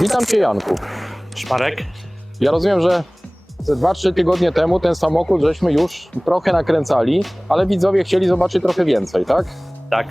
Witam Cię Janku. Szparek? Ja rozumiem, że ze 2-3 tygodnie temu ten samochód żeśmy już trochę nakręcali, ale widzowie chcieli zobaczyć trochę więcej, tak? Tak.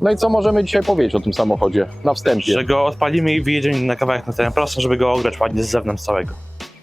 No i co możemy dzisiaj powiedzieć o tym samochodzie na wstępie? Że go odpalimy i wyjedziemy na kawałek na teren prosty, żeby go ograć ładnie z zewnątrz całego.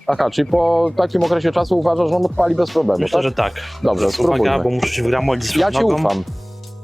Aha, czyli po takim okresie czasu uważasz, że on odpali bez problemu, Myślę, tak? że tak. Dobrze, Uwaga, spróbujmy. bo muszę się wygramować z Ja Ci nogą. ufam.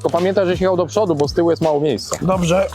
Tylko pamiętaj, że jechał do przodu, bo z tyłu jest mało miejsca. Dobrze.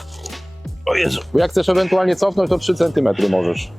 O Jezu. Bo jak chcesz ewentualnie cofnąć, to 3 cm możesz.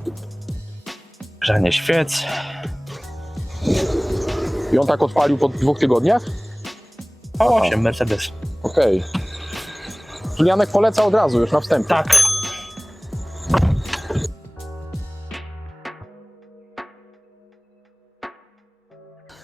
Grzanie świec. I on tak odpalił po dwóch tygodniach? V8 Mercedes. Okej. Czyli Janek poleca od razu, już na wstępie. Tak.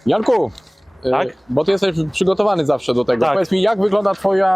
Janku, Tak? bo ty jesteś przygotowany zawsze do tego. Tak. Powiedz mi, jak wygląda twoja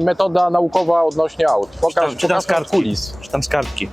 y, metoda naukowa odnośnie aut? Pokaż, Czytam- czytam pokaż z kartki. kulis. Czytam z kartki.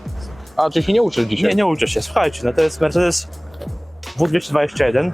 A, czy się nie uczysz dzisiaj? Nie, nie uczę się. Słuchajcie, no to jest Mercedes W221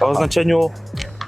o oznaczeniu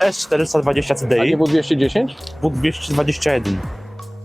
S420 A CDI. nie był 210? W221.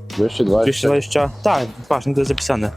220. 220. Tak, patrz, no to jest zapisane.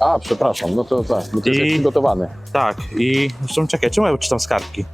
A, przepraszam, no to tak, bo ty I- jesteś przygotowany. Tak, i zresztą czekaj, czemu ja czytam z kartki?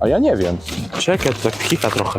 A ja nie wiem. Czekaj, to tak klika trochę.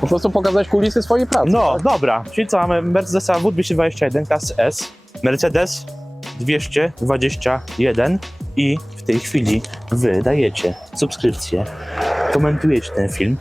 Po prostu pokazać kulisy swojej pracy. No, tak? dobra, czyli co, mamy Mercedesa W221 klasy S, Mercedes 221 i w tej chwili wy dajecie subskrypcję, komentujecie ten film,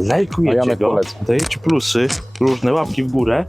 A lajkujecie Janek go, poleca. dajecie plusy, różne łapki w górę.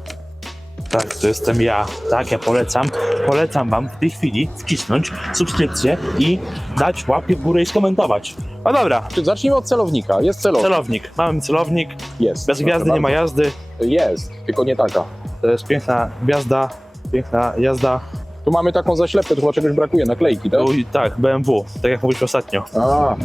Tak, to jestem ja. Tak, ja polecam. Polecam wam w tej chwili wcisnąć subskrypcję i dać łapkę w górę i skomentować. No dobra, zacznijmy od celownika. Jest celownik. celownik. Mamy celownik. Jest. Bez gwiazdy nie ma bardzo. jazdy. Jest, tylko nie taka. To jest piękna gwiazda, piękna jazda. Tu mamy taką zaślepkę, tu chyba czegoś brakuje, naklejki, tak? Tak, BMW, tak jak mówiliśmy ostatnio. A,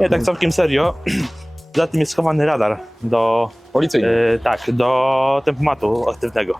Nie, tak całkiem serio. Za tym jest schowany radar do, policyjny. e, tak, do tempomatu aktywnego.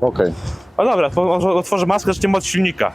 Okej, No dobra, to może otworzę maskę, zaczniemy od silnika.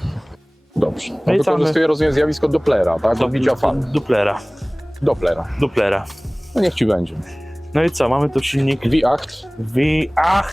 dobrze. No No i wykorzystuje, rozumiem, zjawisko Dopplera, tak? Do bicia fal. Duplera, Dopplera. duplera. No niech ci będzie. No i co, mamy tu silnik V8, V8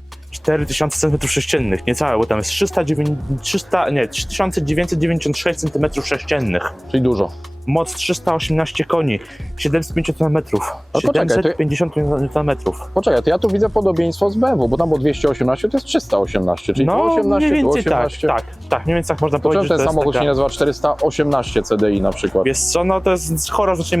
4000 cm3, niecałe, bo tam jest 309, 300, nie, 3996 cm3. czyli dużo. Moc 318 koni, 750 Nm, No poczekaj, to- 750 Nm. Poczekaj, to ja tu widzę podobieństwo z BMW, bo tam było 218, to jest 318, czyli No, 18, mniej więcej tak, 18. tak, tak, mniej więcej tak można To powiedzieć, ten samochód jest się taka, nazywa 418 CDI na przykład? Wiesz co, no to jest chora znaczenie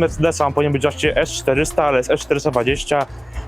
Mercedesa, on powinien być właśnie S400, ale jest S420.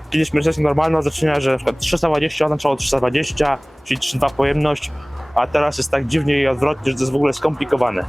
Kiedyś Mercedes normalno zaczyna, że na przykład 320 oznaczało 320, czyli 3.2 pojemność, a teraz jest tak dziwnie i odwrotnie, że to jest w ogóle skomplikowane.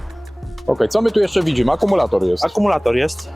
Okej, co my tu jeszcze widzimy? Akumulator jest. Akumulator jest,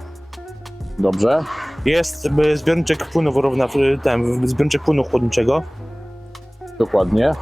Dobrze. jest y, zbiorniczek płynu wyrówna, y, ten, zbiorniczek płynu chłodniczego, Dokładnie.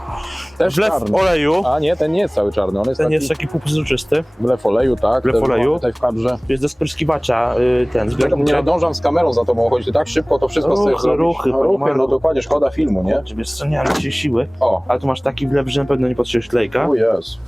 Też wlew czarny. oleju, A nie, ten nie jest cały czarny, on jest ten taki jest taki półprzezroczysty, wlew oleju, tak. Wlew też oleju. mamy Tutaj w kadrze. jest do spryskiwacza y, ten Nie zbiorniczek. nadążam z kamerą za tobą chodzić, tak szybko to wszystko Ruchy, chcesz zrobić. ruchy, no, ruchy, panie no dokładnie, szkoda filmu, nie? Wiesz co, nie mam dzisiaj siły, O, ale tu masz taki wlew, że na pewno nie potrzebujesz klejka. o jest.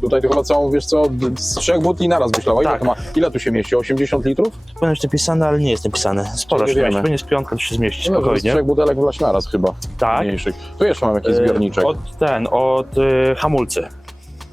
Tutaj to chyba całą, wiesz co, z trzech butli naraz myślała. Ile, Tak. to ma? Ile tu się mieści? 80 litrów? Powinno być napisane, ale nie jest napisane. Sporo Czyli się wiemy. pewnie z piątka to się zmieści No, to z spokojnie. trzech butelek wlać naraz chyba, Tak. mniejszych. Tu jeszcze mam jakiś zbiorniczek. E, Od ten, od y, hamulcy.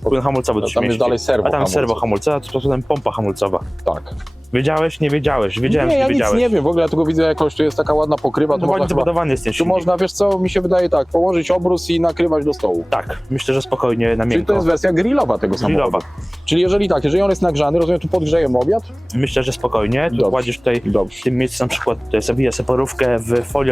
Płyn hamulcowy tu To się tam jest mieści. dalej serwo A tam hamulce. serwo hamulca, a tu potem pompa hamulcowa. Tak. Wiedziałeś, nie wiedziałeś. Wiedziałem, nie, że ja nie nic wiedziałeś. nie wiem, w ogóle ja tylko widzę jakoś, tu jest taka ładna pokrywa, tu No można, ładnie chyba, zabudowany jest ten tu silnik. można, wiesz co, mi się wydaje tak, położyć obrus i nakrywać do stołu. Tak, myślę, że spokojnie na Czyli to miękko. jest wersja grillowa tego samochodu. Grillowa. Czyli jeżeli tak, jeżeli on jest nagrzany, rozumiem, tu podgrzejemy obiad? Myślę, że spokojnie. Tu Dobrze. kładziesz tutaj Dobrze. w tym miejscu na przykład tutaj sobie separówkę w folii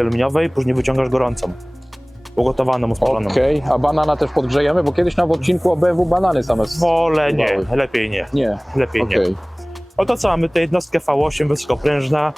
aluminiowej, później wyciągasz gorącą. Ugotowaną, usmażoną. Okej, a banana też podgrzejemy, bo kiedyś na w odcinku o BMW banany same s- Wolę nie, lepiej nie. Nie, Lepiej nie. okej. Oto co, mamy tutaj jednostkę V8 wysokoprężna,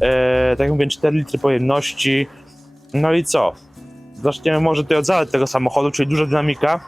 e, tak jak mówię, 4 litry pojemności. No i co? Zaczniemy może tutaj od zalet tego samochodu, czyli duża dynamika.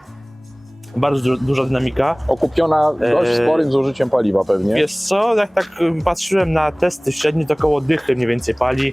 Bardzo du duża dynamika. Okupiona dość Eee, sporym zużyciem paliwa pewnie. Wiesz co, jak tak y, patrzyłem na testy średnie, to około dychy mniej więcej pali.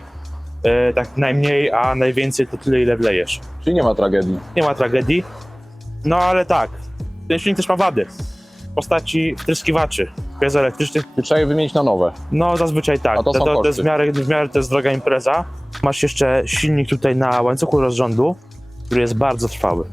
E, tak najmniej, a najwięcej to tyle, ile wlejesz. Czyli nie ma tragedii. Nie ma tragedii. No ale tak, ten silnik też ma wady. W postaci wtryskiwaczy piezoelektrycznych Czy trzeba je wymienić na nowe? No zazwyczaj tak. A to są to, to, koszty. jest w miarę, w miarę to jest droga impreza. Masz jeszcze silnik tutaj na łańcuchu rozrządu, który jest bardzo trwały.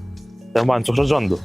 Ten łańcuch rozrządu.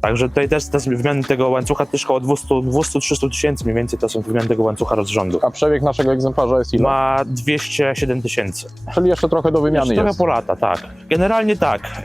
Także tutaj też te wymiany tego łańcucha też około 200-300 tysięcy mniej więcej to są wymiany tego łańcucha rozrządu. A przebieg naszego egzemplarza jest ile? Ma 207 tysięcy. Czyli jeszcze trochę do wymiany Trochę jest. po lata, tak. Generalnie tak.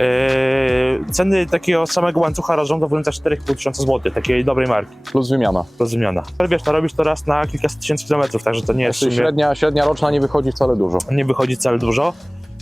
Yy, ceny takiego samego łańcucha rozrządu w granicach 4,5 tysiąca złotych, takiej dobrej marki, Plus wymiana. rozumiana. Ale wiesz, to robisz to raz na kilkaset tysięcy kilometrów, także to nie jest Czyli sumie, średnia, średnia roczna nie wychodzi wcale dużo. nie wychodzi wcale dużo.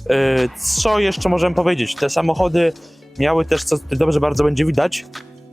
Yy, co jeszcze możemy powiedzieć? Te samochody miały też, co tutaj dobrze bardzo będzie widać,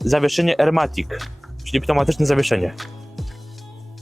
zawieszenie Airmatic, czyli pneumatyczne zawieszenie.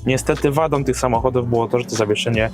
Niestety wadą tych samochodów było to, że to zawieszenie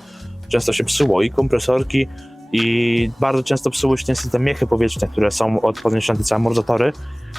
często się psuło i kompresorki i bardzo często psuły się niestety miechy powietrzne, które są odpowiednio te amortyzatory.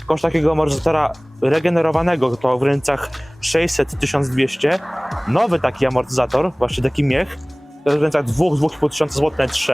Koszt takiego amortyzatora regenerowanego to w granicach 600-1200. Nowy taki amortyzator, właśnie taki miech, to jest w granicach 2-2,5 tysiąca złotych na 3.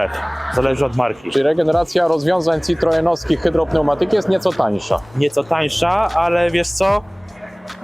Zależy od marki. Czyli regeneracja rozwiązań citroenowskich hydropneumatyk jest nieco tańsza. Nieco tańsza, ale wiesz co?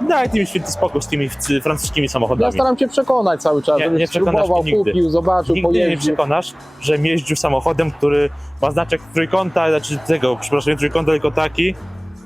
Daj mi święty spokój z tymi francuskimi Ja samochodami. staram cię przekonać cały czas, Nie, żebyś nie przekonasz spróbował, mnie nigdy. kupił, zobaczył, Nigdy nie pojeździł. przekonasz, że jeździł samochodem, który ma znaczek trójkąta, znaczy tego, przepraszam, nie trójkąta, tylko taki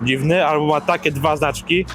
dziwny, albo ma takie dwa znaczki,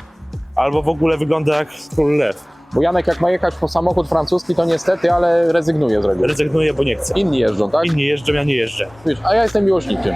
albo w ogóle wygląda jak król lew. Bo Janek jak ma jechać po samochód francuski, to niestety, ale rezygnuje z reguły. Rezygnuję, bo nie chcę. Inni jeżdżą, tak? Inni jeżdżą, ja nie jeżdżę. Wiesz, a ja jestem miłośnikiem.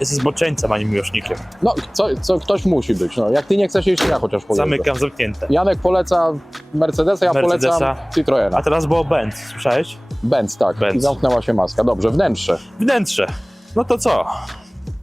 Jestem zboczeńcem, a nie miłośnikiem. No, co, co ktoś musi być. No. Jak ty nie chcesz jeździć, ja chociaż pojeżdżę. Zamykam, zamknięte. Janek poleca Mercedesa, ja Mercedesa. polecam Citroena. A teraz było Benz, słyszałeś? Benz, tak. Benz. I zamknęła się maska. Dobrze, wnętrze. Wnętrze. No to co?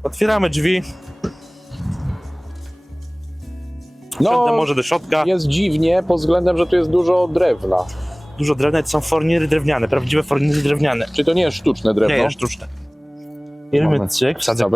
Otwieramy drzwi, No, może do środka. jest dziwnie pod względem, że tu jest dużo drewna. Dużo drewna, to są forniry drewniane, prawdziwe forniry drewniane. Czy to nie jest sztuczne drewno? Nie jest sztuczne. Mamy cyk, wsadzę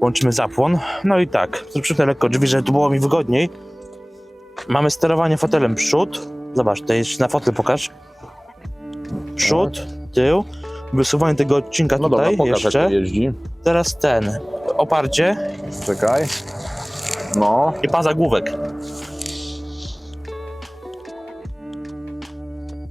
włączymy zapłon. No i tak, przypnę lekko drzwi, żeby tu było mi wygodniej. Mamy sterowanie fotelem przód. Zobacz, tutaj jest na fotel pokaż. Przód, tył. Wysuwanie tego odcinka No dobra, tutaj pokaż jak jeszcze. to. Teraz ten, oparcie Czekaj. No, i pan zagłówek.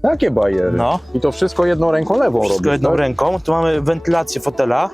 takie bajery. No, I to wszystko jedną ręką lewą wszystko robisz, jedną tak? ręką. Tu mamy wentylację fotela.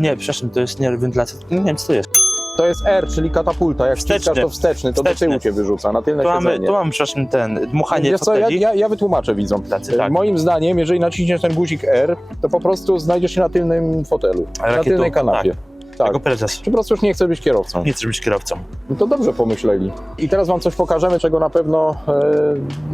Nie, przepraszam, to jest nie wentylacja. Nie wiem, co to jest. To jest R, czyli katapulta. Jak Wsteczny. wciskasz to wsteczny, to Wsteczny. do tyłu cię wyrzuca, na tylne Tu mamy, siedzenie. tu mamy, przepraszam, ten, dmuchanie Wiesz co, ja, foteli. ja, ja wytłumaczę widzom. Tacy, tak. Moim zdaniem, jeżeli naciśniesz ten guzik R, to po prostu znajdziesz się na tylnym fotelu, na tylnej kanapie. Tak. Jako prezes. Czy po prostu już nie chcę być kierowcą. Nie chcę być kierowcą. No to dobrze pomyśleli. I teraz wam coś pokażemy, czego na pewno e,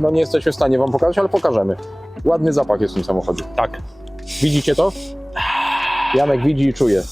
no nie jesteśmy w stanie wam pokazać, ale pokażemy. Ładny zapach jest w tym samochodzie. Tak. Widzicie to? Janek widzi i czuje.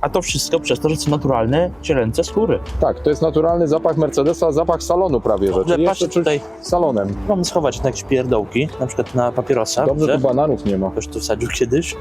A to wszystko przez to, że są naturalne, cielęce skóry. Tak, to jest naturalny zapach Mercedesa, zapach salonu prawie, że. Czyli patrzcie jeszcze tutaj, salonem. mamy schować na jakieś pierdołki, na przykład na papierosa. Dobrze, tu bananów nie ma. Ktoś tu wsadził kiedyś.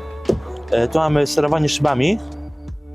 E, tu mamy sterowanie szybami.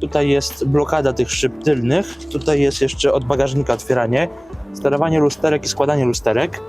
Tutaj jest blokada tych szyb tylnych. Tutaj jest jeszcze od bagażnika otwieranie. Sterowanie lusterek i składanie lusterek.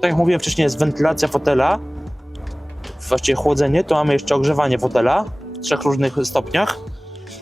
Tak jak mówiłem wcześniej, jest wentylacja fotela. Właściwie chłodzenie. Tu mamy jeszcze ogrzewanie fotela w trzech różnych stopniach.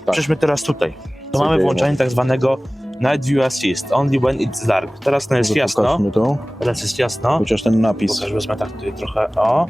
Tak. Przejdźmy teraz tutaj. Tu Co mamy włączanie tak zwanego Night View Assist, only when it's dark. Teraz no jest Może jasno, to. teraz jest jasno. Chociaż ten napis. Pokaż, wezmę tak tutaj trochę, o.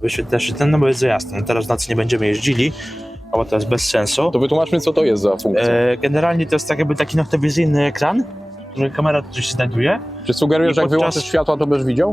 Wyświetlę się ten, no bo jest za jasno. No Teraz w nocy nie będziemy jeździli, bo to jest bez sensu. To wytłumaczmy, co to jest za funkcja. E, generalnie to jest tak jakby taki noktowizyjny ekran, w którym kamera tutaj się znajduje Czy sugerujesz, że jak podczas- wyłączysz światła, to będziesz widział?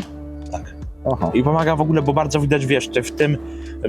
Tak. Aha. i pomaga w ogóle, bo bardzo widać, wiesz, w tym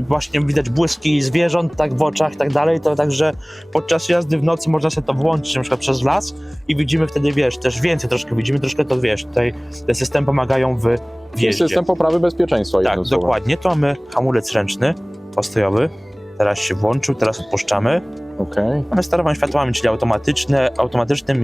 właśnie widać błyski zwierząt, tak w oczach i tak dalej, to także podczas jazdy w nocy można sobie to włączyć na przykład przez las i widzimy wtedy, wiesz, też więcej troszkę widzimy, troszkę to, wiesz, tutaj te systemy pomagają w Czyli wjeździe. system poprawy bezpieczeństwa, Tak, jednym słowem. dokładnie. Tu mamy hamulec ręczny, postojowy. Teraz się włączył, teraz odpuszczamy. Okej. Mamy sterowanie światłami, czyli automatyczne, automatyczne,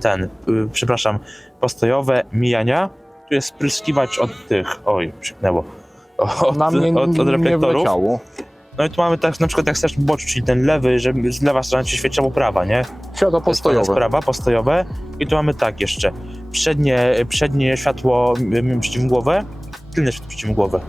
ten, y, przepraszam, postojowe mijania. Tu jest spryskiwacz od tych, oj, przyknęło, od, Na mnie od, od reflektorów. No i tu mamy tak, na przykład jak chcesz boczy, czyli ten lewy, żeby z lewa strona się świeciła prawa, nie? Światła To jest fajna postojowe. postojowe. I tu mamy tak jeszcze, przednie, przednie światło przeciwmgłowe, tylne światło przeciwmgłowe.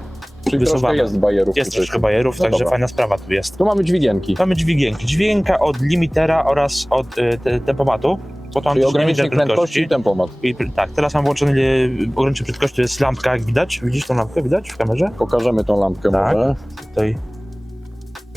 Czyli troszkę jest bajerów. Jest troszkę bajerów, No także dobra. fajna sprawa tu jest. Tu mamy dźwigienki. Mamy dźwigienki. Dźwigienka od limitera oraz od y, te, tempomatu. Bo to mam Czyli też ogranicznik limiter prędkości i tempomat. I, tak, teraz mam włączony e, ogranicznik prędkości, to jest lampka, jak widać. Widzisz tą lampkę, widać w kamerze? Pokażemy tą lampkę Tak. może. Tutaj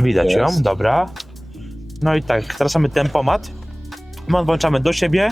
widać ją, Jest. dobra. No i tak, teraz mamy tempomat. My włączamy do siebie,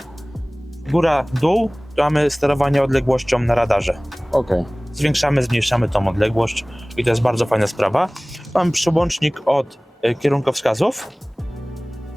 góra, dół, tu mamy sterowanie odległością na radarze. Okej. Zwiększamy, zmniejszamy tą odległość i to jest bardzo fajna sprawa. Mamy przełącznik od e, kierunkowskazów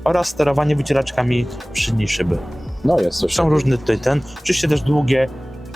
oraz sterowanie wycieraczkami przedniej szyby. No jest coś. Są różne tutaj ten, oczywiście też długie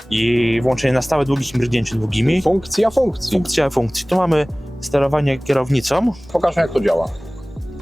i włączenie na stałe długich i mrygnięcie długimi. Funkcja funkcji. Funkcja funkcji. Tu mamy sterowanie kierownicą, Pokażmy jak to działa.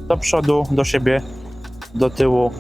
do przodu, do siebie, do tyłu,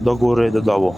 do góry, do dołu.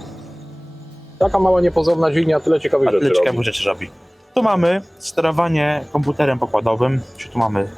Taka mała niepozorna dźwignia tyle ciekawych A tyle ciekawych robi. rzeczy robi. Tu mamy sterowanie komputerem pokładowym, czyli tu mamy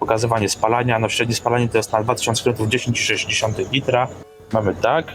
pokazywanie spalania. No średnie spalanie to jest na 2000 km 10,6 litra. Mamy tak,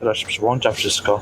teraz się przyłącza wszystko.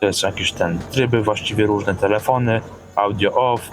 To jest jakieś ten tryby, właściwie różne telefony, audio off,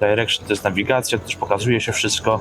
direction to jest nawigacja, też pokazuje się wszystko.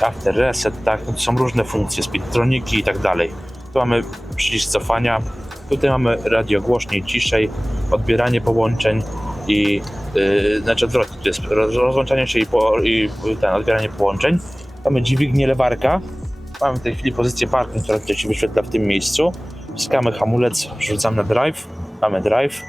After reset, tak, no to są różne funkcje, speedtroniki i tak dalej. Tu mamy przycisk cofania, tutaj mamy radio głośniej, ciszej, odbieranie połączeń i yy, znaczy odwrotnie, to jest roz- rozłączanie się i, po, i ten, odbieranie połączeń. Mamy dźwignię lewarka, mamy w tej chwili pozycję parking, która tutaj się wyświetla w tym miejscu. Wciskamy hamulec, przerzucamy na drive, mamy drive,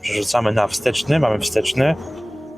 przerzucamy na wsteczny, mamy wsteczny,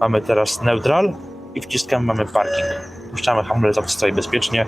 mamy teraz neutral i wciskamy, mamy parking. Puszczamy hamulec, auto stoi bezpiecznie,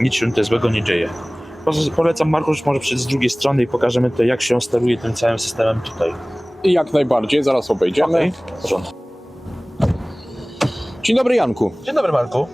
nic się tutaj złego nie dzieje. Po- Polecam Markusz może przyjść z drugiej strony i pokażemy tutaj jak się steruje tym całym systemem tutaj. I jak najbardziej, zaraz obejdziemy. Porządku. Dzień dobry Janku. Dzień dobry Marku.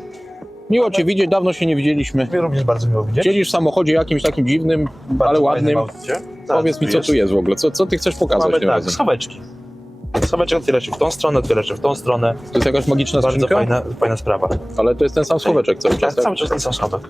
Miło Cię widzieć, dawno się nie widzieliśmy. Mnie również bardzo miło widzieć. Siedzisz w samochodzie jakimś takim dziwnym, ale ładnym. Powiedz mi co tu jest w ogóle, co, co Ty chcesz pokazać Mamy tym tak, razem? schoweczki. Schoweczek otwiera się w tą stronę, otwiera się w tą stronę. To jest jakaś magiczna Bardzo skrzynka? fajna, fajna sprawa. Ale to jest ten sam schoweczek cały Tak, czas, tak? cały czas ten sam schowek.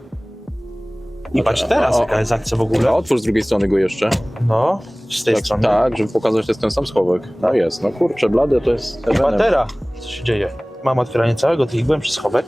I patrz teraz a- jaka jest akcja w A ogóle. otwórz z drugiej strony go jeszcze. No, z tej Tak, strony. tak, żeby pokazać, że to jest ten sam schowek. No jest, no kurczę, blade to jest... I patera. Co się dzieje? Mamy otwieranie całego tych głębszy schowek.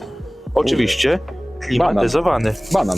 Oczywiście klimatyzowany. Banan,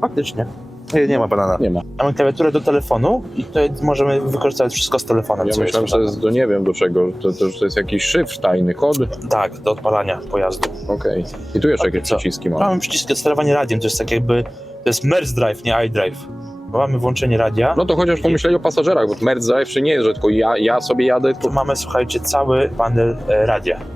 Faktycznie. Nie, nie ma banana. nie ma. Mamy klawiaturę do telefonu i tutaj możemy wykorzystać wszystko z telefonem. Ja co myślałem, że to jest do nie wiem do czego, to, to, to jest jakiś szyfr tajny, kod. Tak, do odpalania pojazdu. Okej. I tu jeszcze Okej, jakieś co? przyciski mam. Mamy przycisk do sterowania radiem, to jest tak jakby, to jest Merz Drive, nie iDrive. Bo mamy włączenie radia, No to chociaż pomyśleli o pasażerach, bo Merc zawsze nie jest, że tylko ja, ja sobie jadę, tu tylko... mamy, słuchajcie, cały panel e, radia.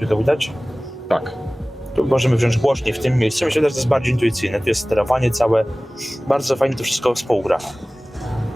Czy to widać? Tak. Tu możemy wziąć głośniej w tym miejscu. Myślę, że to jest bardziej intuicyjne. Tu jest sterowanie całe. Bardzo fajnie to wszystko współgra.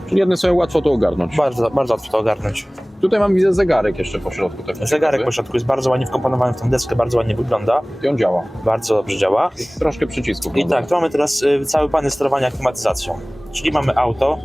Czyli jednym sobie łatwo to ogarnąć. Bardzo, bardzo łatwo to ogarnąć. Tutaj mam widzę zegarek jeszcze po środku. Taki Zegarek po środku jest bardzo ładnie wkomponowany w tą deskę, bardzo ładnie wygląda. I on działa. Bardzo dobrze działa. Troszkę przycisków. I tak, tu mamy teraz y, cały panel sterowania klimatyzacją. Czyli mamy auto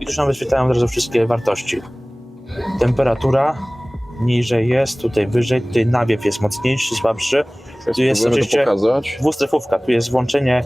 i tu się nam wyświetlają od razu wszystkie wartości. Temperatura niżej jest, tutaj wyżej, tutaj nawiew jest mocniejszy, słabszy. tu jest Spróbujemy oczywiście- pokazać. Dwustrefówka, tu jest włączenie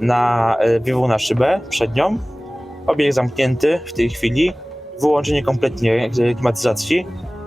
na y, wiewu na szybę przednią, obieg zamknięty w tej chwili, wyłączenie kompletnie y, klimatyzacji,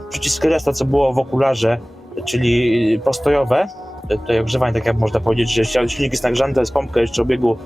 przycisk resta, co było w okularze, czyli postojowe, tutaj ogrzewanie, tak jak można powiedzieć, że silnik jest nagrzany, to jest pompka jeszcze obiegu,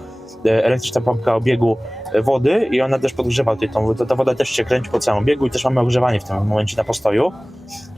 y, elektryczna pompka obiegu y, wody i ona też podgrzewa tutaj tą, to ta woda też się kręci po całym biegu i też mamy ogrzewanie w tym momencie na postoju.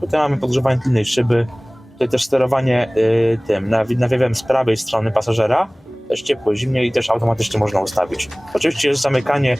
Tutaj mamy podgrzewanie tylnej szyby, tutaj też sterowanie y, tym nawi- nawiewem z prawej strony pasażera, też ciepło, zimnie i też automatycznie można ustawić. Oczywiście jest zamykanie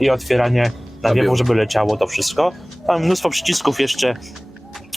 i otwieranie Nawiewu. żeby leciało to wszystko. Mamy mnóstwo przycisków jeszcze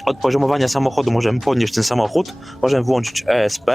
od poziomowania samochodu możemy podnieść ten samochód, możemy włączyć ESP,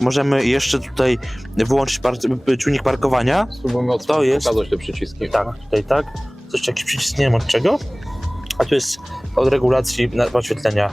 możemy jeszcze tutaj wyłączyć par czujnik parkowania. Spróbujmy To jest- pokazać te przyciski. Tak, tutaj tak. Coś jakiś przycisk, nie wiem od czego. A tu jest od regulacji oświetlenia.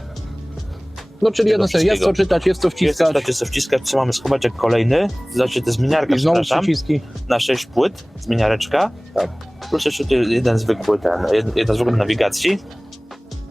No czyli jedno sens, jest co czytać, jest co Jest wciskać. tutaj co wciskać, co mamy schoweczek kolejny. Znaczy to jest zmieniarka, I znowu przyciski. na 6 płyt, zmieniareczka. Tak. Plus jeszcze jeden zwykły ten, jed- jedna zwykła nawigacji.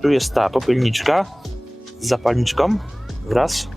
Tu jest ta popielniczka z zapalniczką wraz.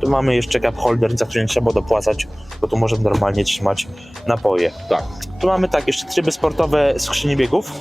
Tu mamy jeszcze cup holder, za który nie trzeba dopłacać, bo tu możemy normalnie trzymać napoje. Tak. Tu mamy tak, jeszcze tryby sportowe skrzyni biegów.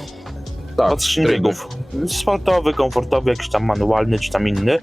Tak, od skrzyni tryby. biegów. Sportowy, komfortowy, jakiś tam manualny, czy tam inny.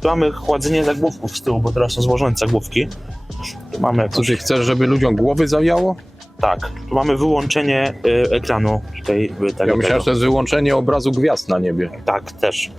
Tu mamy chładzenie zagłówków z tyłu, bo teraz są złożone zagłówki. Tu mamy Co jakąś... ty chcesz, żeby ludziom głowy zawiało? Tak, tu mamy wyłączenie y, ekranu tutaj y, tego, Ja myślałem, że tego. to jest wyłączenie obrazu gwiazd na niebie. Tak, też.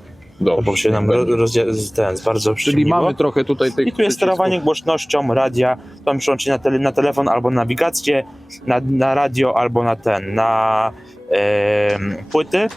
Dobrze. Bo się nam ro- z- ten, bardzo Czyli mamy trochę tutaj tych I tu jest sterowanie głośnością radia, tam przyłączenie na, tele, na telefon albo nawigację, na, na radio albo na ten, na em, płyty.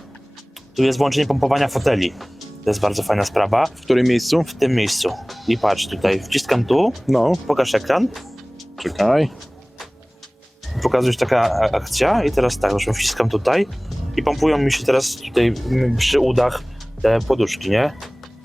Tu jest włączenie pompowania foteli. To jest bardzo fajna sprawa. W którym miejscu? W tym miejscu. I patrz tutaj, wciskam tu, No, pokaż ekran, czekaj. Pokazuje się taka akcja i teraz tak, już wciskam tutaj i pompują mi się teraz tutaj przy udach te poduszki, nie?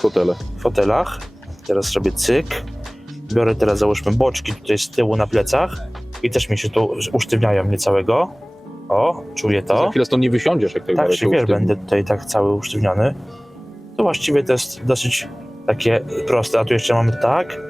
Fotele. w fotelach. Teraz robię cyk. Biorę teraz załóżmy boczki tutaj z tyłu na plecach i też mi się tu usztywniają mnie całego. O, czuję Za to. chwilę stąd nie wysiądziesz, jak tak Tak się wiesz, będę tutaj tak cały usztywniony. To właściwie to jest dosyć takie proste. A tu jeszcze mamy tak.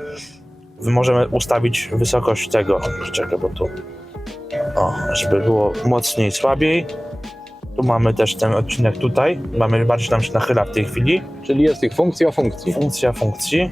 Możemy ustawić wysokość tego. Czekaj, bo tu. O, żeby było mocniej, słabiej. Tu mamy też ten odcinek tutaj. Mamy bardziej nam się nachyla w tej chwili. Czyli jest tych funkcji o funkcji. Funkcja funkcji.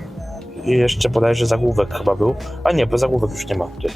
I jeszcze bodajże zagłówek chyba był. A nie, bo zagłówek już nie ma tutaj.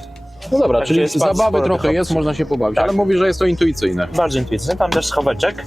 No dobra, Także czyli jest bardzo zabawy sporo trochę tych jest, opcji. można się pobawić, Tak. ale mówi, że jest to intuicyjne. Bardzo intuicyjny. Tam też schoweczek,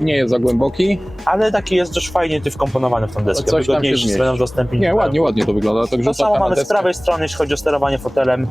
Nie jest za głęboki. ale taki jest dość fajnie ty wkomponowany w tą deskę. Coś tam się Wygodniejszy zmieści. względem. Nie, ładnie, ładnie to wygląda. Tak To samo mamy z deskę. prawej strony, jeśli chodzi o sterowanie fotelem.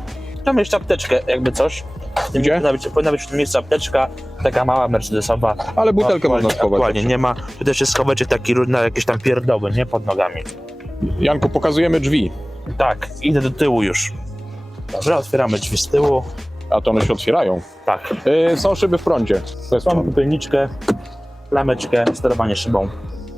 Tam jeszcze apteczkę, jakby coś. W tym Gdzie? Powinna być, powinna być w tym miejscu apteczka, taka mała mercedesowa. Ale butelkę Aktualnie- można schować. Aktualnie nie ma. Tu też jest schoweczek taki na jakieś tam pierdoły, nie? Pod nogami. Janku, pokazujemy drzwi. Tak, idę do tyłu już. Dobra, otwieramy drzwi z tyłu. A to one się otwierają. Tak, Yy, są szyby w prądzie. To jest Mamy lameczkę, sterowanie szybą.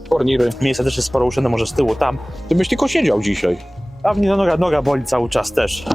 korniry. Miejsce też jest sporo uszczędne, może z tyłu tam. Ty byś tylko siedział dzisiaj. A mnie noga, noga boli cały czas też.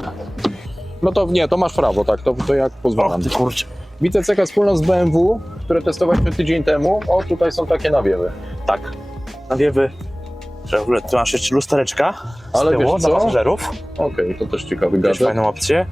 No to nie, to masz prawo, tak, to, to jak pozwalam. ty kurczę. Widzę cechę wspólną z BMW, które testowaliśmy tydzień temu. O, tutaj są takie nawiewy. Tak, nawiewy. że w ogóle Tu masz jeszcze lustereczka z Ale tyłu wiesz dla co? pasażerów. Okej, to też ciekawy Też gadżet. fajną opcję.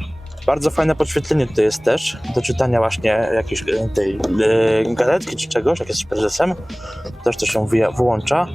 Bardzo fajne podświetlenie tutaj jest też, do czytania właśnie jakiejś e, tej e, gazetki czy czegoś, jak jesteś prezesem. Też to się wyja- wyłącza.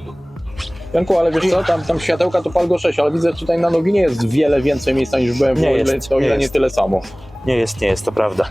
Janku, ale wiesz co, tam, tam światełka to Palgo 6, ale widzę, że tutaj na nogi nie jest wiele więcej miejsca niż w BMW, Nie jest, o nie ile nie tyle samo. Nie jest, nie jest, to prawda.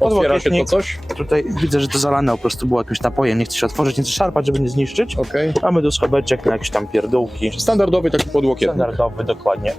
Otwiera się to coś? Tutaj widzę, że to zalane po prostu było jakimś napojem, nie chce się otworzyć, nie chce szarpać, żeby nie zniszczyć. Okej. Mamy tu schoweczek na jakieś tam pierdółki. Standardowy taki podłokietnik. Standardowy, dokładnie.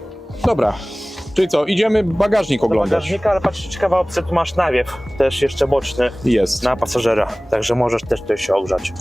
Dobra, czyli co, idziemy bagażnik Do oglądać. bagażnika, ale patrz, ciekawa opcja, tu masz nawiew, też jeszcze boczny Jest. na pasażera, także możesz też tutaj się ogrzać.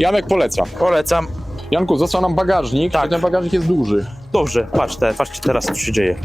Janek poleca. Polecam. Janku, został nam bagażnik, Tak. ten bagażnik jest duży. Dobrze, patrz te, patrzcie teraz, co się dzieje.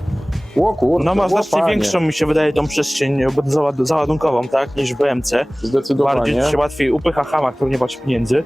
O kurde, No ma znacznie panie. większą, mi się wydaje, tą przestrzeń załad- załadunkową, tak, niż w BMC. Bardziej Zdecydowanie. się łatwiej upycha hama, który nie ma pieniędzy.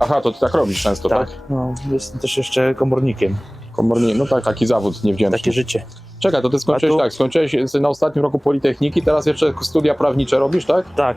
Aha, to ty tak robisz często, tak? No, jest też jeszcze komornikiem. Komornie, no tak, taki zawód niewdzięczny. Takie życie. Czekaj, to ty skończyłeś tu- tak, skończyłeś na ostatnim roku Politechniki, teraz jeszcze studia prawnicze robisz, tak? Tak.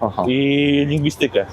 Aha. I lingwistykę.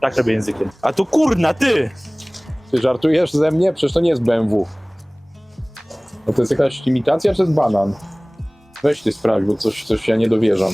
Tak robię językiem. A tu kurna, ty! Ty żartujesz ze mnie? Przecież to nie jest BMW. No to jest jakaś imitacja czy jest banan? Weź ty sprawdź, bo coś, coś ja nie dowierzam.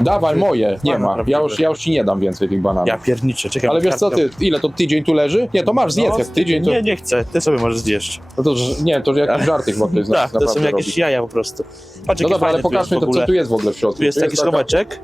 Dawaj moje, nie ma. Ja już, ja już ci nie dam więcej tych bananów. Ja pierniczę, czekaj. Ale wiesz co ty, ile to tydzień tu leży? Nie, to masz zjedz, No, jak tydzień to... Nie, nie chcę, ty sobie możesz zjeść. No to ż- nie, to jakiś żart chyba ktoś z nas Tak, to są jakieś robi. jaja po prostu. Patrz, No jakie dobra, ale fajne tu jest pokażmy w to, ogóle. co tu jest w ogóle w środku. Tu jest taki taka- schoweczek.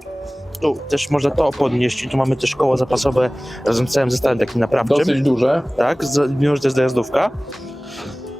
Tu też można to podnieść i tu mamy też koło zapasowe razem z całym zestawem takim naprawczym. Dosyć duże. Tak, z- mimo że to jest dojazdówka.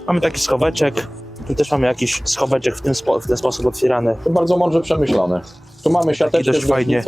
Mamy taki schoweczek. Tu też mamy jakiś schoweczek w, tym spo, w ten sposób otwierany. To bardzo mądrze przemyślane. Tu mamy siateczkę z fajnie.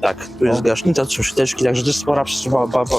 Tak, tu jest No. gaśnica, tu są szteczki, także to jest spora przestrzeń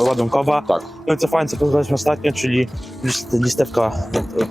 ładunkowa. Tak. No i co fajnie, co powiedzieliśmy ostatnio, czyli list, listewka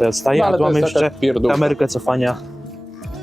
odstaje, No, a ale tu to mamy jeszcze kamerkę cofania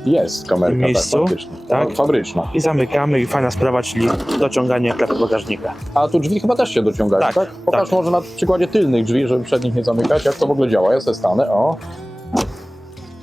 Jest kamerka, tym miejscu, tak, fabryczna. tak? No, fabryczna. i zamykamy i fajna sprawa, czyli dociąganie klapy bagażnika. A tu drzwi chyba też się dociągają, tak? Tak, Pokaż tak. może na przykładzie tylnych drzwi, żeby przednich nie zamykać, jak to w ogóle działa. Ja se stanę, o.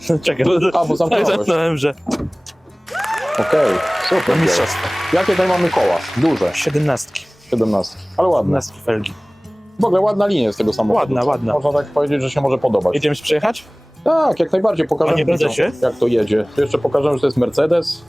Czekaj, A, bo zamknąłeś. zamknąłem, że Okej, super. działa. mistrzostwo. Jakie tutaj mamy koła? Duże, 17. 17. Ale ładne. 17 felgi. W ogóle ładna linia z tego samochodu. Ładna, ładna. Można tak powiedzieć, że się może podobać. Jedziemy się przejechać? Tak, jak najbardziej. Pokażemy Panie prezesie? jak to jedzie. Tu Jeszcze pokażemy, że to jest Mercedes.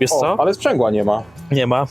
Wiesz O, co? ale sprzęgła nie ma. Nie ma.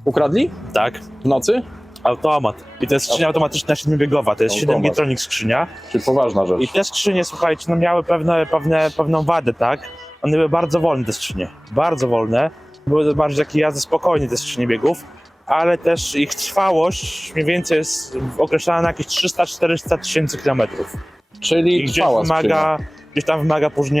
Ukradli? Tak. W nocy? Automat. I to jest skrzynia automatyczna siedmiobiegowa, to jest Automat. 7 Gitronic skrzynia. Czyli poważna rzecz. I te skrzynie, słuchajcie, no miały pewne, pewne, pewną wadę, tak? One były bardzo wolne, te skrzynie. Bardzo wolne. Były bardziej takie jazdy spokojnie, te skrzynie biegów. Ale też ich trwałość mniej więcej jest określana na jakieś 300-400 tysięcy kilometrów. I Czyli gdzieś trwała wymaga, gdzieś tam wymaga później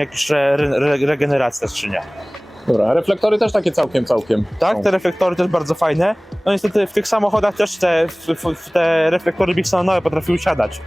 jakiejś re, re, regeneracji ta skrzynia. skrzynia. Dobra, a reflektory też takie całkiem, całkiem. Tak, są. te reflektory też bardzo fajne. No niestety w tych samochodach też te, w, w, te reflektory bixonowe potrafiły siadać.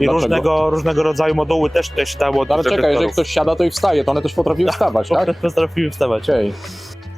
I Dlaczego? różnego, różnego rodzaju moduły też tutaj się dało No, ale czekaj, jeżeli ktoś siada, to i wstaje, to one też potrafiły wstawać, tak? Potrafiły wstawać. Okej.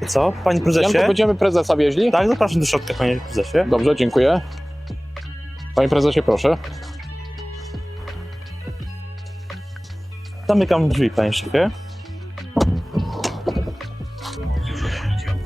Co? Panie prezesie? Janku, będziemy prezesa wieźli? Tak, zapraszam do środka, panie prezesie. Dobrze, dziękuję. Panie prezesie, proszę. Zamykam drzwi, panie szefie.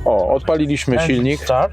O, odpaliliśmy silnik. Start.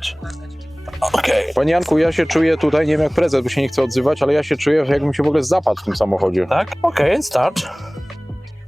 Okej. Panie Janku, ja się czuję tutaj, nie wiem jak prezes, bo się nie chce odzywać, ale ja się czuję, jakbym się w ogóle zapadł w tym samochodzie. Tak? Okej, start.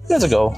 Let's go.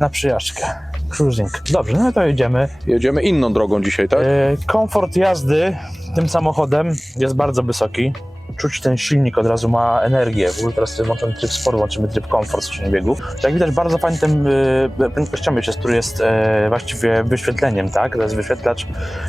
Na przyjażdżkę. Cruising. Dobrze, no to jedziemy. Jedziemy inną drogą dzisiaj, tak? E, Komfort jazdy tym samochodem jest bardzo wysoki. Czuć ten silnik od razu ma energię. W ogóle teraz włączamy tryb sport, włączymy tryb komfort skrzyni biegów. Jak widać bardzo fajny ten e, prędkościomierz jest, który jest e, właściwie wyświetleniem, tak? To jest wyświetlacz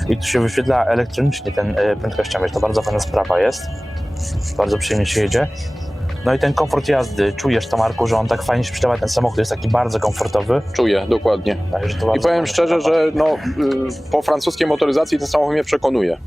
i tu się wyświetla elektronicznie ten e, prędkościomierz. To bardzo fajna sprawa jest. Bardzo przyjemnie się jedzie. No i ten komfort jazdy, czujesz to Marku, że on tak fajnie się przydała ten samochód, jest taki bardzo komfortowy. Czuję, dokładnie. To I powiem szczerze, że no, y, po francuskiej motoryzacji ten samochód mnie przekonuje.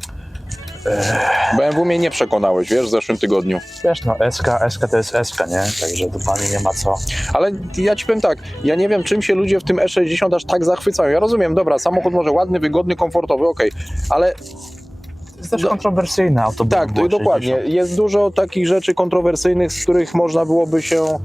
BMW mnie nie przekonałeś, wiesz, w zeszłym tygodniu. Wiesz, no SK, SK to jest SK, nie? Także tu pani nie ma co. Ale ja ci powiem tak, ja nie wiem czym się ludzie w tym E60 aż tak zachwycają. Ja rozumiem, dobra, samochód może ładny, wygodny, komfortowy, okej, ale To jest też Do- kontrowersyjne auto. tak, dokładnie. Jest dużo takich rzeczy kontrowersyjnych, z których można byłoby się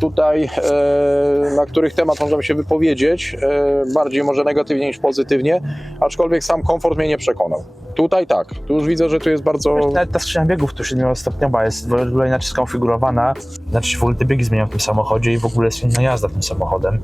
tutaj, e, na których temat można by się wypowiedzieć, e, bardziej może negatywnie niż pozytywnie, aczkolwiek sam komfort mnie nie przekonał. Tutaj tak, tu już widzę, że tu jest bardzo... Wiesz, Nawet ta skrzynia biegów tu 7-stopniowa jest w ogóle inaczej skonfigurowana. Znaczy się w ogóle te biegi zmieniają w tym samochodzie i w ogóle jest inna jazda tym samochodem.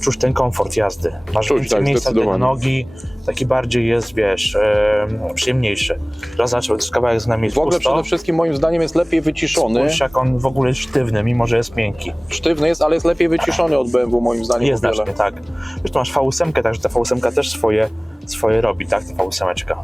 Czuć ten komfort jazdy. Masz Czuć, więcej tak, miejsca do zdecydowanie. nogi, taki bardziej jest, wiesz, e, przyjemniejszy. To jest kawałek z nami W ogóle przede wszystkim moim zdaniem jest lepiej wyciszony. Spójrz jak on w ogóle jest sztywny, mimo że jest miękki. Sztywny jest, ale jest lepiej wyciszony od BMW moim zdaniem. Jest znacznie, tak. Wiesz, tu masz V8, także ta V8 też swoje, swoje robi, tak, ta V8.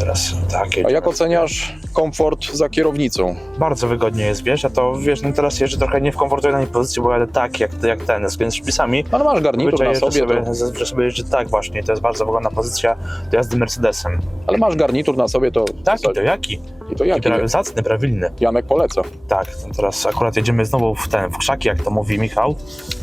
Teraz tak, A jak oceniasz komfort za kierownicą? Bardzo wygodnie jest, wiesz, a to wiesz, no teraz jeżdżę trochę nie w komfortowej pozycji, bo jadę tak, jak, jak ten, zgodnie z przepisami. Ale masz garnitur na sobie, sobie, to, zazwyczaj sobie jeżdżę tak właśnie, to jest bardzo wygodna pozycja do jazdy Mercedesem. ale masz garnitur na sobie, to Taki to, to jaki? i to I jaki? pra, zacny, prawilny. Janek poleca. Tak, teraz akurat jedziemy znowu w ten, w krzaki, jak to mówi Michał,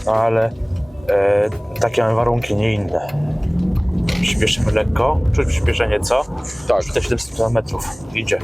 no ale e, takie mamy warunki, nie inne. Przyspieszymy lekko, czuć przyspieszenie, co? Tak, Te 700 km idzie.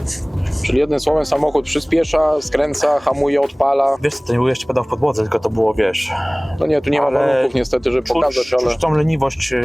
czyli jednym słowem samochód przyspiesza, skręca, hamuje, odpala. Wiesz, co, to nie było jeszcze pedał w podłodze, tylko to było, wiesz, No nie, tu nie ma Ale warunków niestety, żeby pokazać, czuć, ale czuć tą leniwość e,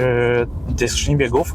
tej skrzyni biegów,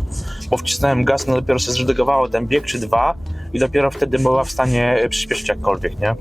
bo wcisnąłem gaz, no dopiero się zredygowało ten bieg czy dwa i dopiero wtedy była w stanie e, przyspieszyć jakkolwiek, nie?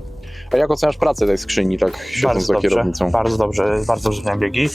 a jak oceniasz pracę tej skrzyni, tak siedząc Bardzo za dobrze, kierownicą? bardzo dobrze, bardzo dobrze miałem biegi.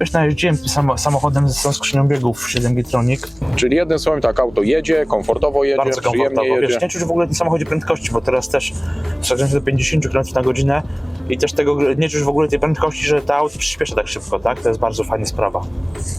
Wiesz, najeździłem samo, samochodem z tą skrzynią biegów 7 Gitronic, Czyli jednym słowem tak, auto jedzie, komfortowo jedzie, bardzo komfortowo. jedzie. Wiesz, nie czuć w ogóle tym samochodzie prędkości, bo teraz też strzelają do 50 km na godzinę i też tego nie czuć w ogóle tej prędkości, że to auto przyspiesza tak szybko, tak? To jest bardzo fajna sprawa.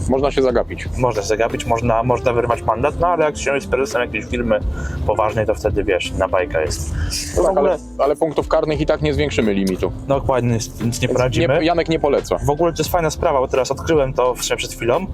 Można się zagapić. Można się zagapić, można, można wyrwać mandat, no ale jak się jest prezesem jakiejś firmy poważnej, to wtedy wiesz, na bajka jest. No w tak, ogóle, ale, ale punktów karnych i tak nie zwiększymy limitu. no dokładnie, nic, nie poradzimy. Nie, Janek nie poleca. W ogóle to jest fajna sprawa, bo teraz odkryłem to w sumie przed chwilą,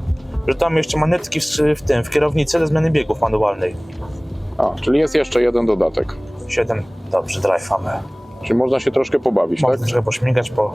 że tam jeszcze manetki w, w tym, w kierownicy do zmiany biegów manualnej. A, czyli jest jeszcze jeden dodatek. 7, dobrze, drive mamy. Czyli można się troszkę pobawić, Można tak? trochę pośmigać, po...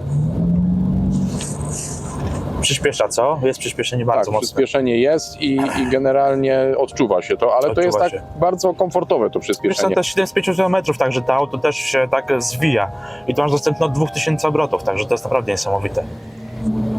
Przyspiesza, co? Jest przyspieszenie bardzo tak, mocne. przyspieszenie jest i, i generalnie odczuwa się to, ale to Odczuwa jest tak się. bardzo komfortowe to Wiesz co, przyspieszenie. to jest 7 z 5 km, także to auto też się tak zwija. I to masz dostępne od 2000 obrotów, także to jest naprawdę niesamowite.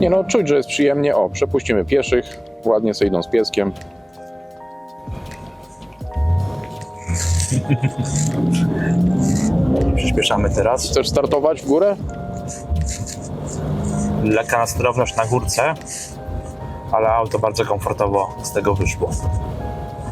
Nie no, czuć, że jest przyjemnie. O, przepuścimy pieszych, ładnie sobie idą z pieskiem. Przyspieszamy teraz. Chcesz startować w górę? Lekka nasterowność na górce, ale auto bardzo komfortowo z tego wyszło.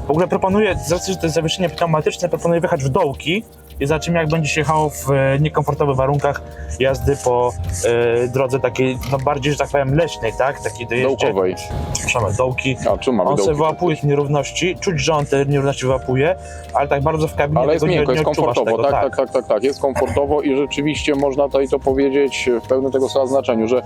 W ogóle proponuję, z racji, że to jest zawieszenie pneumatyczne, proponuję wjechać w dołki i zobaczymy, jak będzie się jechało w e, niekomfortowych warunkach jazdy po e, drodze takiej, no bardziej, że tak powiem, leśnej, tak? Takiej dojeździe. Dołkowej. Przepraszam, dołki. A czym mamy On sobie dołki? wyłapuje te nierówności, czuć, że on te nierówności wyłapuje, ale tak bardzo w kabinie Ale jest tego nie, miękko, nie jest odczuwasz komfortowo, tego, tak, tak, tak, tak, tak, jest komfortowo i rzeczywiście można tutaj to powiedzieć w pełnym tego słowa znaczeniu, że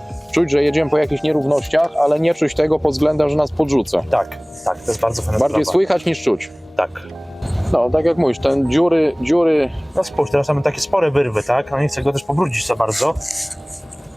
czuć, że jedziemy po jakichś nierównościach, ale nie czuć tego pod względem, że nas podrzuca. tak, tak, to jest bardzo fajna Bardziej sprawa. słychać niż czuć. Tak. No, tak jak mówisz, ten dziury, dziury, No spójrz, teraz mamy takie spore wyrwy, tak? No nie chcę go też pobrudzić za bardzo,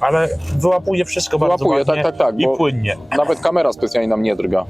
ale wyłapuje wszystko Wyłapuje, bardzo ładnie tak, tak, tak, i bo- płynnie. nawet kamera specjalnie nam nie drga.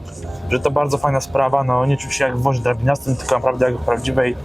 Że to bardzo fajna sprawa, no nie czuć się jak w wozie drabiniastym, tylko naprawdę jak w prawdziwej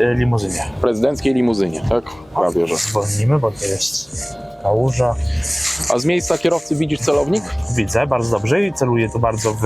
y, limuzynie. Prezydenckiej limuzynie, tak? Prawie, że. Zwolnimy, bo to jest kałuża. A z miejsca kierowcy widzisz celownik? Widzę bardzo dobrze i celuję tu bardzo w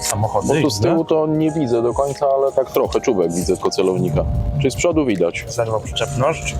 samochody. Bo tu z tyłu to nie widzę do końca, ale tak trochę czubek widzę tylko celownika. Czyli z przodu widać. Zerwał przyczepność.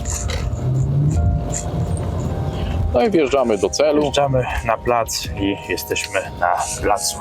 No i wjeżdżamy do celu. Wjeżdżamy na plac i jesteśmy na placu.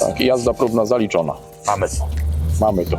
Tak, i jazda próbna zaliczona. Mamy to. Mamy to.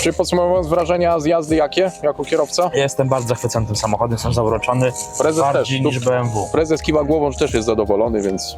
Czy podsumowując wrażenia z jazdy jakie jako kierowca? Ja jestem bardzo zachwycony tym samochodem, jestem zauroczony Prezes bardziej też. niż BMW. prezes kiwa głową, że też jest zadowolony, więc...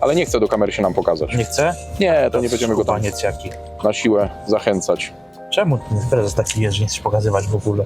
Ale nie chce do kamery się nam pokazać. Nie chcę? Nie, to nie będziemy go tam Skubaniec jaki. na siłę zachęcać. Czemu ten prezes taki jest, że nie chcesz pokazywać w ogóle?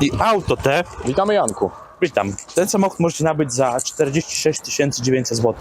I auto te, Witamy Janku. witam, ten samochód możecie nabyć za 46 900 zł.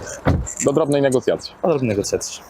Do drobnej negocjacji. Odrobny negocjacji.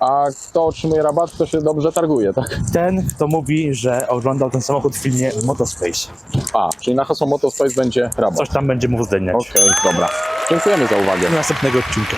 A kto otrzymuje rabat, to się dobrze targuje, tak? Ten, kto mówi, że oglądał ten samochód w filmie Motospace. A, czyli na hasło Motospace będzie rabat. Coś tam będzie mógł zdeniać. Okej, dobra. Dziękujemy za uwagę. Do następnego odcinka.